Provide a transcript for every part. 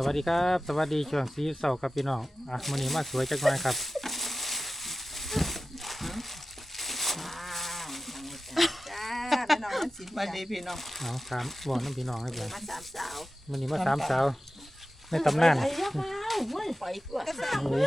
สวัสดีครับ สวัสดีช่วงสีเสาร์ครับพี่น้องอะวันนี้มาสวยจักหน่อยครับจ้าพี่น้องมันสิมาดีพี่น้องเอาถามบอกน้ำพี่น้องให้เพื่อนมาสามสาววันนี้มาสามสาวในตำนานไอ้ยามาเว้ยปล่อยตัวก็สาวโอ้ย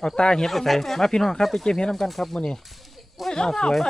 เอาตาเห็ดไปใส่มาพี่น้องครับไปเก็บเห็ดน้ำกันครับวันนี้เว้ยแล้วมาสวยไป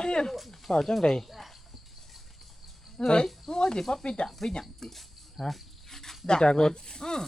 เปล่าจังใดเฮ้ยงัวสิพ่อปิดดักไปหยังติฮะ พี่จากรถ อืม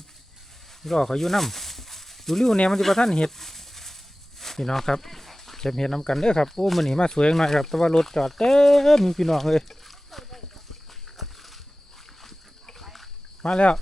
รอเขาอยู่น้ำดูริ้วเนี่ยมันจะประท่านเห็ดพี่น้องครับเก็บเห็ดน้ำกันเด้อครับโอ้มันนี่มาสวยหน่อยครับ แต่ว่ารถจอดเต็มพี่น้องเลยมาแล้ว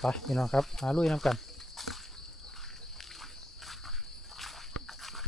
ไปพี่น้องครับหาลุยน้ำกัน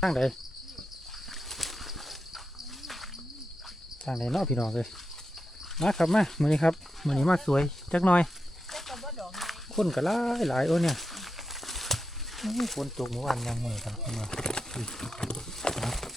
ทางใดทางใดเนาะพี่น้องเลย มาครับมามือนี้ครับมือนี้มาสวยจักหน่อยคนก็หลายหลายโอ้เนี่ยโอ้ยฝนตกเมื่อวานยังมือกันพี่น้องครับ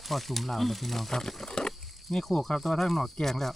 พ่อซุ่มเหล่าเลยพี่น้องครับนี่โคกครับตัวทั้งหนอกแกงแล้ว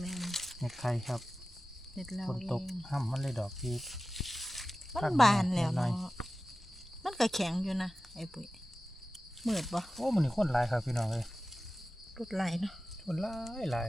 แม่นเห็ดไข่ครับเด็ดเราฝนตกห้ำมันเลยดอกพีมันบานแล้วหน่อยเนาะมันก็แข็งอยู่นะไอ้ปุ๋ยมืดบ่โอ้มันนี่คนหลายครับพี่น้องเลยรุดไหลเนาะคนหลายหลาย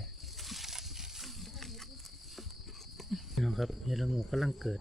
พี่น้องครับเห็ดละงูกำลังเกิด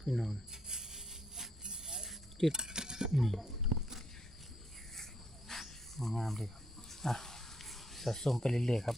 พี่น้องจุดนี่งามเลยครับอะสะสมไปเรื่อยๆครับ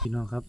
พี่น้องครับ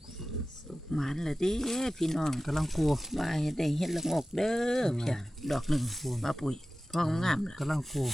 หมานเลยดิพี่น้องกำลังกลัวว่าให้ได้เฮ็ดละงกเด้ออืมเพียดอกหนึ่งอืมมาปุ๋ยพองงามล่ะกำลังกลัว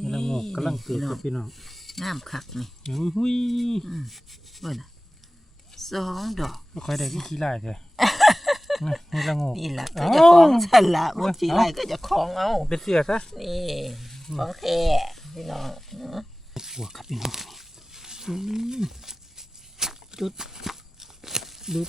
เห็ดละงูกำลังเกิดครับพี่น้องงามคักนี่หุยอืมเบิ่งน่ะ สองดอกไม่ค่อยได้ที่ขี้ไล่เถอะนะเห็ดละงูนี่ล่ะก็เอ้าจะคล้องสันละโอ้บ่ยสีเอ้าลายก็จะคล้องเอาเป็นเสือซะนี่ของแท้พี่น้องอืมปวกครับพี่น้องอืมจุดดุด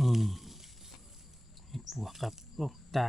นี่เห็ดปวกกับลูกตา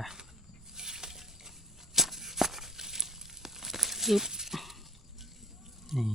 จุดนี่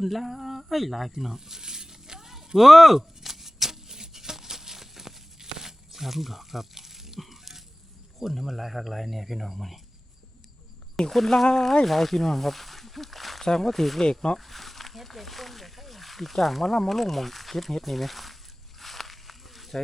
คนหลายหลายพี่น้องว้าวสามดอกครับ คนนี่มันหลายหักหลายเนี่ยพี่น้องมันนี่มีคนหลายหลายพี่น้องครับแสดงว่าถือเลขเนาะเฮ็ดเลยต้นเดี๋ยวค่อยอีจ้างมาล่ำมาลงหมองเก็บเห็ดนี่ไหมใช่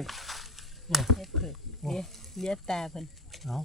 เฮ็ดเพิ่นเลียเลียตาเพิ่นเอา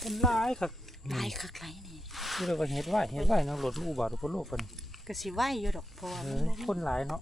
คนหลายครับลายคักไหลนี่ที่เราก็เห็ดไหวเห็ดไหวนะรถลูกบาทรถลูกกัน ก็สิไหวอยู่ดอกเพราะว่าเอมันอบ่คนหลายเนาะ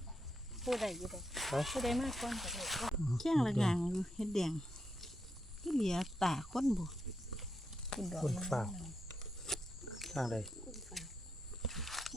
พูดได้อยู่ดอกไปพูดได้มากกว่าก็ได้เคียงละงางอยู่เฮ็ดแดงก็เหลียตาคนบ่คุณดอกคนฝาก ทางใด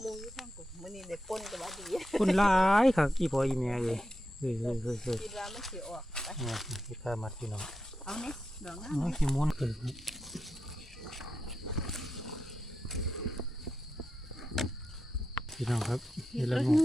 หมูอยู่ทางผมมื้อนี้ได้ป่นก็ว่าดีคนหลายครับอีพออีเมียเลยเฮ้ยเฮ้ยเฮ้ยเฮ้ยคิดว่ามันสิออกไปเนี่ยพี่ข้ามัดพี่น้องเอานี่ดอกงามน้องขี้ม้วนเกิด พี่น้องครับเฮ็เห็ดดแล้ละวงู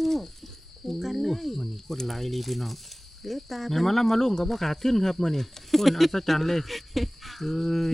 คู่กันเลยมันคนหลายเลยพี่น้องเหลียตาแม่เพิ่นมาล่ำมาลุ่มกับพ่ขาดขึ้นครับมื่อนี้คนอัศจรรย์เลยเอ้ย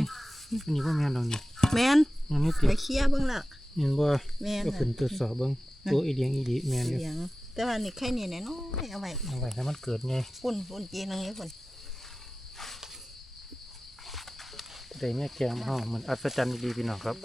อันนี้พ่อแม่นดอกนี่แม่นยังไม่ติไปดเคลียร์เบิ่งแล้วเห็นบ่แม่นก็น่ะขึ้นตรวจสอบเบิ้งตัวอีเดียงอีดีแม่นอยู่เสียงแต่ว่านี่ไข่นี่แน่น้อยเอาไว้เอาไว้ให้มันเกิดไงปุ่นปุ่นจีนึงนี่ปุ่นได้แม่แกงห้องมันอัศจรรย์ดีๆพี่น้องครับ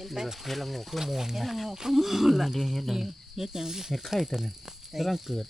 เห็นไปนี่ก็เฮ็ดละงูคือโมงเห็นนะละงูก็มูละนี่เฮ็ดนั่นเฮ็ดอย่างนี้เฮ็ดไข่ตัวนึงกำลังเกิด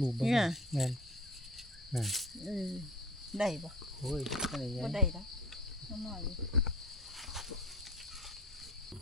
ลูกเบิ้งเนี่ยแม่นนั่นเออได้ปะโอ้ยอะไรเงี้ก็ยได้แล้วน้อยอยู่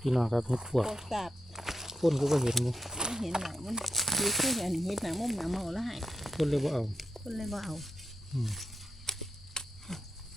พี่น้องครับเฮ็ดพวกโคตรบคนก็บ่เห็นนี่ไม่เห็นหน่อยมันดูคือเห็นเฮ็ดหนามุมหนาเมาแล้วให้คนเลยบ่เอาคนเลยบ่เอาอืม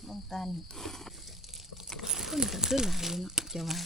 มองตานี่คนก็ขึ้นหลายอยู่เนาะจะว่า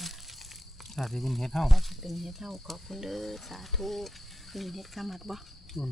อาจจะเป็นเฮ็ดเฮาถ้าจะเป็นเฮ็ดเท่าขอบคุณเด้อสาธุเป็นเฮ็ดขามัดบ่อืม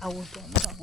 เอาตัวนี้ก่อน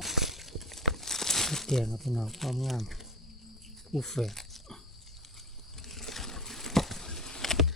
เฮ็ดแกงครับพี่น้องความงามอูแฝด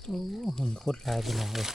โอ้หุ่นโคตรลายพี่น้องเลย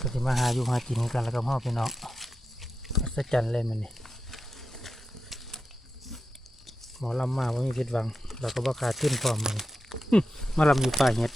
ก็จะมาหาอยู่หากินกันแล้วก็พ่อพี่น้องอัศจรรย์เลยมันนี่หมอลำมาว่ามีผิดหวังเราก็บ่ขาดขึ้นพร้อมมันมาลำอยู่ป่าเห็ด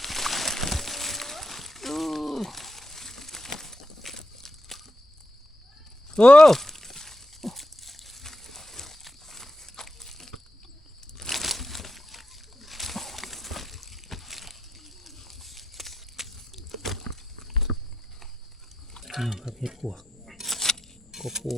โอ้ครับเห็ดปวกกบปู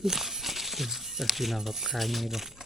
ตึ๊บตึ๊บตึ๊บตึ๊บตึ๊บตึ๊บตึ๊บตึ๊บ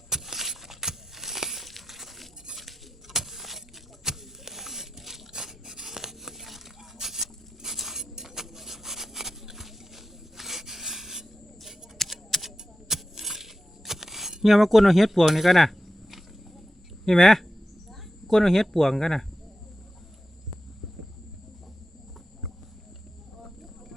เนี่ยมากวนเอาเฮ็ดปวงนี่กันนะนี่ไหมกวนเอาเฮ็ดปวงกันนะ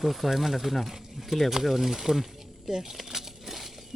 ตัวซอยมันละพี่น้องที่เหลือก็จะเอานี่ก้นเด้อ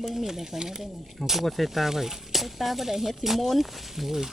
เบิ่งมีดให้ข่อยหน่อยได้ไหมมันก็ว่าใส่ตาไว้ใส่ตาบ่ได้เฮ็ดสิมูนโอ้ย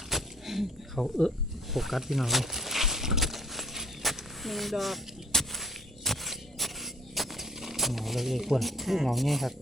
เขาเออโฟกัสพี่น้องเลยหนึ่งดอกเหงาเลยเลยควรลูกเหงาเงี้ยครับ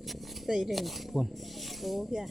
ใส่เด้งควร โอ้เพี่ย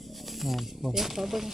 งานควรเดี๋ยวขอเบิ่ง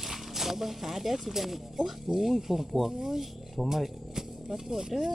ขอเบิ่งขาเดี๋ยวสิเป็นโอ้โอ้ยพวงปวกโอ้ยผมไม่ขอโทษเด้อ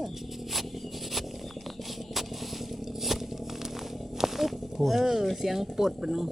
ควรเออ เสียงปวดปะนึง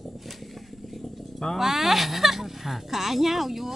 ป้าว้าหักขาเหี่ยวอยู่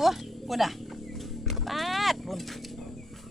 ปุ่นอะปาดปุ่น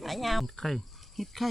ขาเหี่ยวไข่เฮ็ดไข่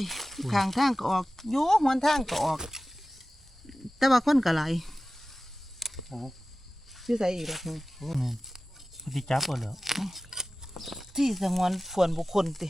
ข้างทางก็ออกอยู่หัวทางก็ออก แต่ว่าคนก็หลาย อ๋อ ชื่อใส่อีกแล้วนึงโอ้ยพอดีจับเอาเหรอที่สงวนส่วนบุคคลติ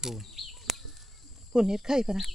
โอ้ยปุ่นเฮ็ดไข่ปะนะ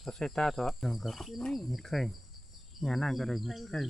เอาใส่ตาเถอะน้องครับอยู่ในเห็ดไข่ยานั่งก็ได้เห็ดไข่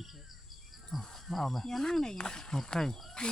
อ้าวมาเอาไหมอย่านั่งได้ยังเห็ดไข่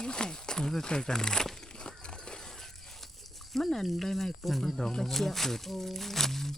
อยู่ไข่นี่ก็ใกล้กัน มันนั่นใบไม้ปลูกอันนี้ดอกกมัระนก็เชียบเกิด โอ้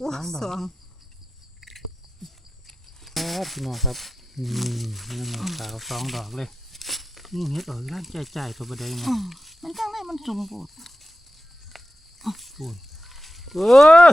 สโอ้องดอกสองครับพี่น้องครับ นี่นี่นขาวสองดอกเลย นี่เห็ดออกร้านใจใจตัวบันไดไงอืมมันจังไดมันสมบูรณ์พูดเออ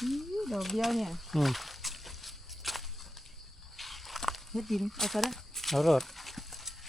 อื้อดอกเดียวเนี่ยอืมเฮ็ดดินเอาซะเด้อเอารถ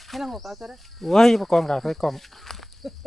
ให้ลองเอาซะเด้อโอ้ยประกองดาวใส่กล่อง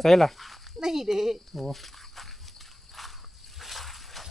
ใส่ละนี่เด้โอ้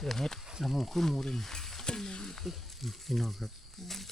เดี๋ยวเห็ดน้ำมูกขึ้นมูเลยนี่พี่น้องครับ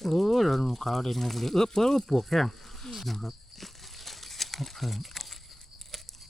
โอ้ยเราหนูขาวเด่นงูเลยเออเปิดว่าปวกแห้งนะครับเห็ดเพิ่ง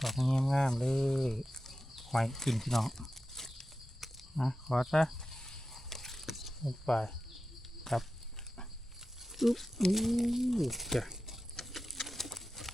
ดอกงามงามๆเลยหอยกินพี่น้องนะขอซะลงไปครับอุ๊บอู้จ้ะ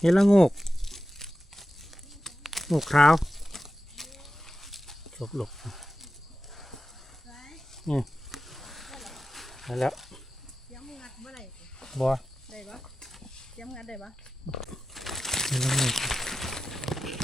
เห็ดละโงกโงกขาวหลบหลบ นี่มาแล้วยังงัดบ่ได้บัวได้บ่ยังงัดได้บ่เห็ดละโงก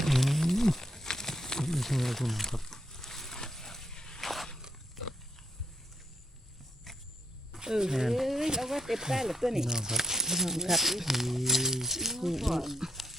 อืมนี่ใช่ไหมคุณครับเออเอ้ยเอาไว้เต็มได้เหรือตัวพี่นี้น้องครับครับนี่นี่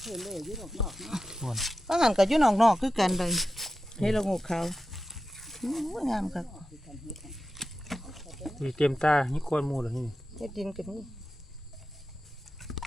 เออเลยอยู่นอกๆเนาะควรบางอันก็อยู่นอกๆคือกันเลยให้เรางูขาวอู้ยงามครับ ดีเตรียมตานี่ควรมูเหรอนี่เฮ็ดดินก็มี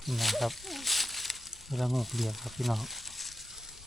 นี่นะครับเห็ดละโงกเดียวครับพี่น้อง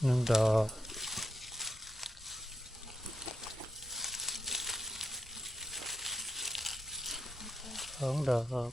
หนึ่งดอกสองดอก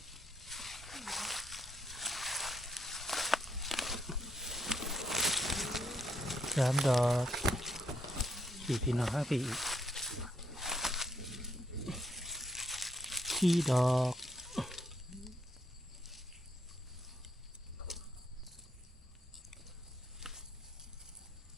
สามดอกสี่พี่น้องห้าปี สี่ดอก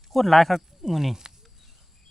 โคตรหลายครับมือนี่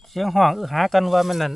เสียงห้องเออหากันว่ามันนั่น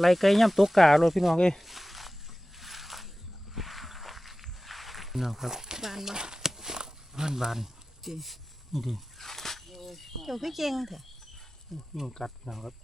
ไล่ไก่ย่ำตกกาเลยพี่น้องเอ้ยพี่น้องครับบานบ่บ้านบานจริงนี่ดิเจ้าคือเก่งแท้ยุงกัดพี่น้องครับ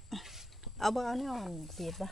เอาบ่เอาแนวอันสีดบ่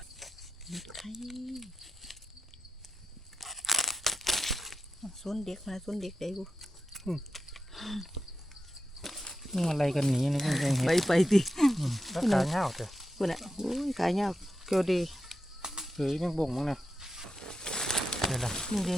ไข่ ซุนเด็กมาซุนเด็กได้กูนี่อะไรกันหนีนี่ก็ยังเห็นไปไปติอืมแล้วขาเงาเถอะกูน่ะโอ้ยขายยาวเกียวดีเฮ้ยแมงบ่งมั้งนะเดี๋ยวละนี่เด้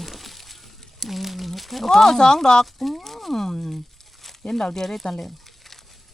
นี่นี่เฮ็ดไข่โอ้สองดอกอืมเห็นดอกเดียวได้ตอนเล่น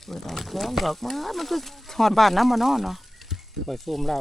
เปิดดอกสองดอกมามันคือหอดบ้านน้ำมาเนาะเนาะปล่อยซูมเรา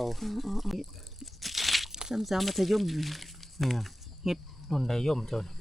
ซ้ำซ้ำมัธยมเนี่ยเฮ็ดรุ่นใดย่อมเจ้านี่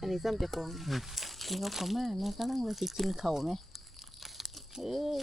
อันนี้ซ้ำเจะของอืมกินเขาเขามาแม่กำลังว่าสิกินเขาวไหมเอ้ย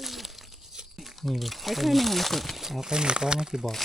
นี่ดิใส่ไข่หนึ่งสุดเอาไข่หมูก้อนนี่คือบอก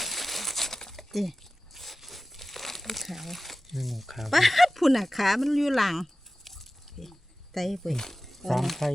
ดิขาวนี่หมูขาวป้าดพุ่นอะขา มันอยู่หลังใส่ไปสามไข่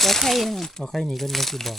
ใส่ไข่หนึ่งเอาไข่นี่ก็นี่คือบอก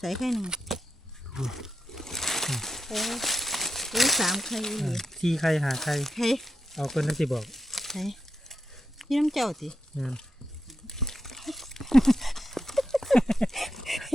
ใส่ไข่หนึ่งโอ้โอ้สามไข่อืมสี่ไข่หาไข่ไข่ เอาคนนั้นสิบอกไข่ยี่น้ำเจ้าติอืม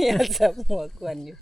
อย่าสับหัวกวนอยู่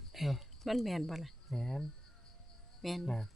มันแมนบ่ล่ะแหนแมนบ่น่ะ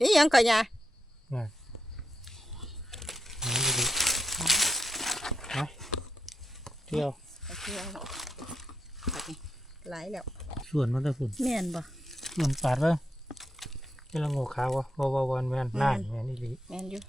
อีหยังก่อนยาน่ะนี่ดิมาเที่ยวหลายแล้ว ส่วนมันจะฝุ่นแม่นบ่ส่วนปาดเบ้างเห็ นละโงูขาววะวาวาววันแมนน่านแมนนี่ลิแม่นอยู่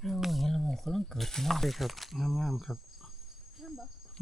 โอ้ยเห็นละโงูเขาต้องเกิดเนาะเลยครับงามงามครับ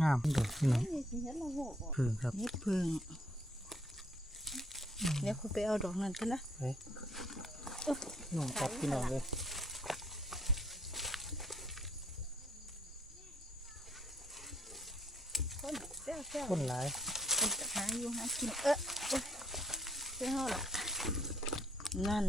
งามดอกพี่น้องเพึ่งครับเฮ็ดพึ่งเดี๋ยวคุณไปเอาดอกนั้นกันนะไปน้องกัดพี่น้องเลยคนแซ่บคนหลายคนหาอยู่หากินเออเอ้ยเจ้าเฮาล่ะ นั่น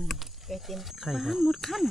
แกกินไข่ปครัลาบหมุดขั้น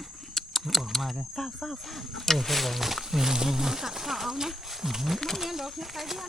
มันออกมาเลยฟ้าฟ้าฟ้าเออเพิ่นบอกว่านี่นี่นี่ฟ้าฟ้าเอานะอื้อหือมันเรียนดอกนี้ไปเดียว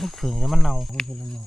มันผึ่งแล้วมันเน่าเห็นละโงู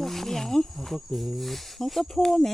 พวกเลี้ยงมันก็เกิดมันก็โพูแหม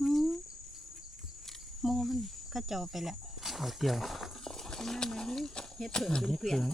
อืมโมมันก็เจ้าไปแล้วเอาเตียวนั่นนั่นนี่เฮ็ดเผื่ออันเป็นนี้เปลี่ผึ่ยนง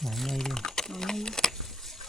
หนังใหญ่ด้วยอันนี้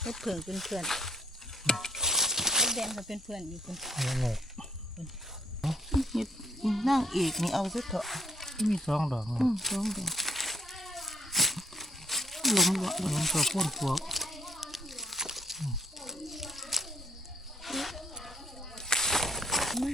เฮ็ดเผื่อเป็นเพื่อนเฮ็ดแดงก็เป็นเพื่อนอยู่คนเอาละโงูเฮ็ดนั่งเอกนี่เอาซะเถอะมีสองดอกอืนะมร้องแดงลงลงลงตัวพ่นพวกมา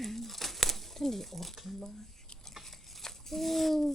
ท่านได้ออกกันบ่อืม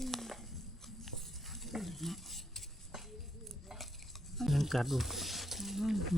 ยังกัดดู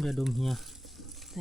อย่าดมเฮียไหน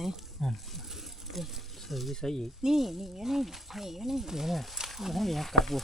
ใส่ใส่อีก นี่นี่อยู่นี่นี่อยู่นี่เดี๋ยวนะโอ้ยยังกัดดู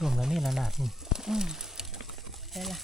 รวมแล้วนี่ระนาดนี่อืมไปละ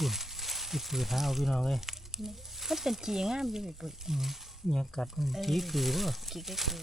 อีกคือหาเอาพี่น้องเลยมันเป็นจีงามอยู่ไปปุ๋ยอืมยังกัดมันขี้คือด้วยกี่ก็คือ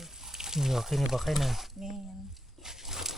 นี่ดอกแค่นี้บอกแค่นี้แม่น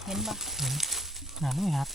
เห็นบ่หนาไม่หัก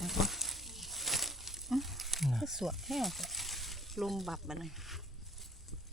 น่ะก็สวดแห้ง ลมบับมันเลย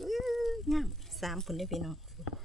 อื้องามสามผลได้พี่น้อง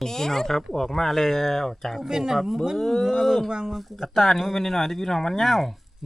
นี่พี่น้องครับออกมาแล้วจากกูพเป็วนกคนั่รันบมึเบิ้งเอางเบิ่งวางวางกูกระตานี่มันเป็นนิดหน่อยที่พี่น้องมันเงา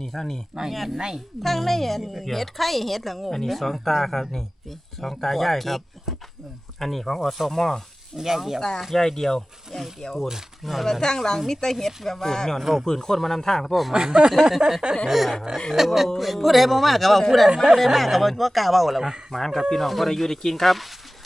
นี่ท่านี่ไม่เห็นในทั้งในอันเห็ดไข่เห็ดละงูอันนี้สองตาครับนี่สองตาย่ายครับ อันนี้ของอสมอ ใหญ่เดียวตาย่ายเดียวใหญ่เดียวปูนนอนแต่ว่านั่นทางหลังมีแต่เห็ดแบบว่าปูนย้อนโอ้พื้นโคตรมานำทางครับพ่อมันเออผู้ใดบ่มากก็เว้าผู้ใดผู้ใดมากก็บ่บ่กล้าเว้าแล้ว อะหมานครับพี่น้องก็ได้อยู่ได้กินครับ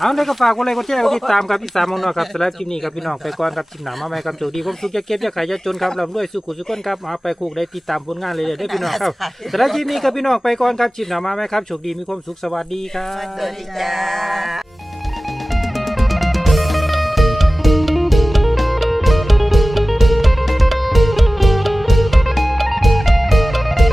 เอาได้ก็ฝากกดไลค์กดแชร์กดติดตามครับพี่สามมองนอครับสำหรับคลิปนี้ครับพี่น้องไปก่อนครับคลิปหนามาใหม่ครับโชคดีความสุขจะเก็บจะขายจะจนครับลำด้วยสุขุสุขคนครับเอาไปคูกได้ติดตามผลงานเลยๆได้อพี่น้องครับสำหรับคลิปนี้ครับพี่น้องไปก่อนครับคลิปหนามาใหม่ครับโชคดีมีความสุขสวัสดีครับ สวัสดีจ้า